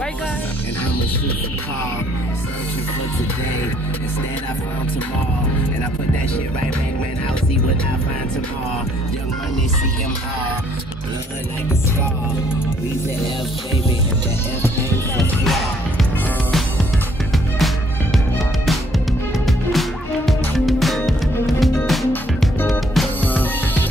Right, guys? And how much shoes a call. Searching for today. Instead, I found tomorrow. And I put that shit right back, man. I'll see what I find tomorrow. Young money, see them all. Blood like a scar. We Reason F, baby. The F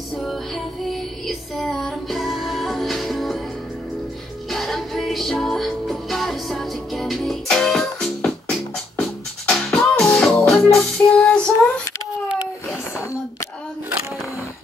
so heavy? You say that I'm paranoid, but I'm pretty sure nobody's out to get me. Oh, with my feelings on fire, guess I'm a bad.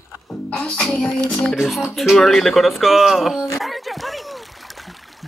I'll see how you take It is too early, look at us go. days.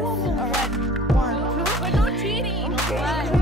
Not of one. Two. But no cheating. Don't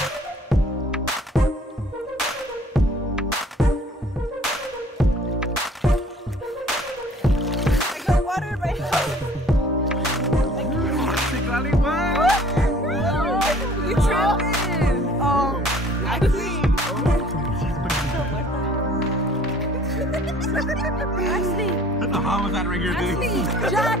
Ashley, How was that right here, dude? Ashley, Jack,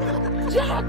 Jack.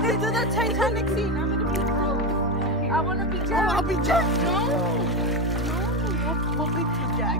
Let's do the Titanic scene. I'm gonna be Rose. I wanna be Oh, Jack. I'll be Jack. No, no, we'll, we'll be two Jack.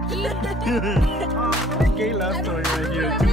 Gay love story right here.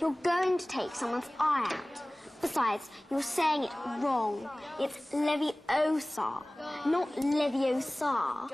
You're going to take someone's eye out. Besides, you're saying it wrong. It's Leviosa, not Leviosa.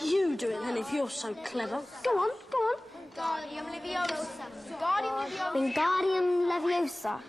You do it then if you're so clever. Go on, go on. Guardian Leviosa. Guardian Leviosa. Wingardium Leviosa.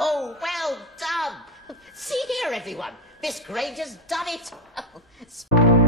Oh, well done. See here, everyone. Miss Granger's done it.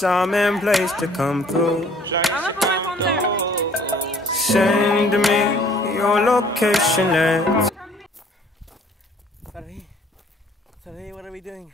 time and place to come through. I'm gonna put my phone there. Send me your location, let's. Sorry. Sorry, what are we doing?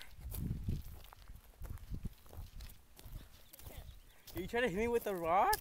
You trying to hit me with a rock?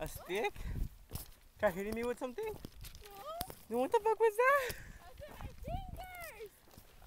A stick? Try hitting me with something? No. What the fuck was that?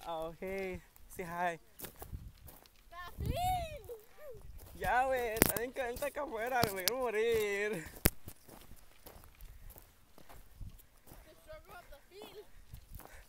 Oh, hey. Say hi. Ya, güey. Está bien caliente acá afuera. Me quiero morir.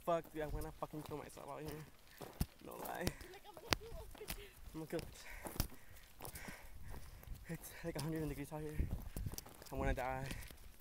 Fuck, dude. I'm gonna fucking kill myself out here. No lie. I'm gonna kill It's like 100 degrees out here. I'm gonna die.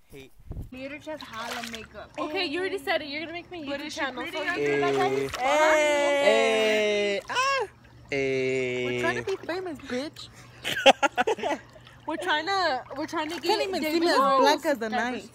Hate. Theater just hella makeup. Okay, you already said it. You're gonna make me But YouTube is she channel. pretty So on you there? like Hey. Hey. Ah. Hey. We're trying to eh. be famous, bitch. We're trying to we're trying to get Can't even see David me as black as the night.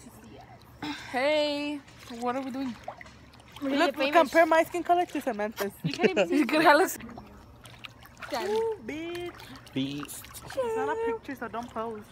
Hey, what are we doing? We're gonna Look, get famous. compare my skin color to Samantha's. You can't even see You can hella bitch. Beast. It's not a picture, so don't pose.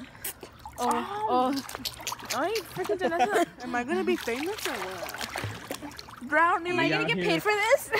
Oh, oh. oh. I ain't freaking Janessa. Am I gonna be famous or what? Brown, am I gonna out get here. paid for this?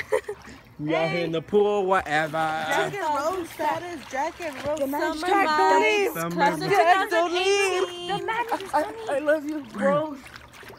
We out here in the pool, whatever. Jack and Rose status, Jack and Rose. Summer Jack, don't leave. vibes, Summer class of vibes. Jack, don't 2018. The magic is I, coming. I love you, bro.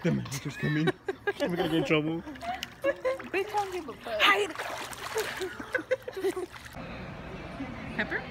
The manager's coming. We're gonna get in trouble. Bitch, I don't give a fuck. Pepper?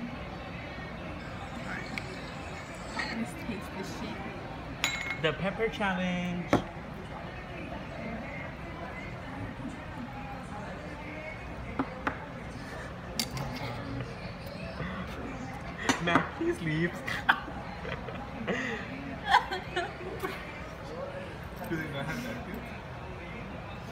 The pepper challenge.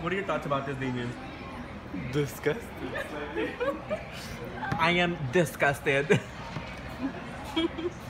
What are your thoughts about this, Damien? Disgusting. I am disgusted.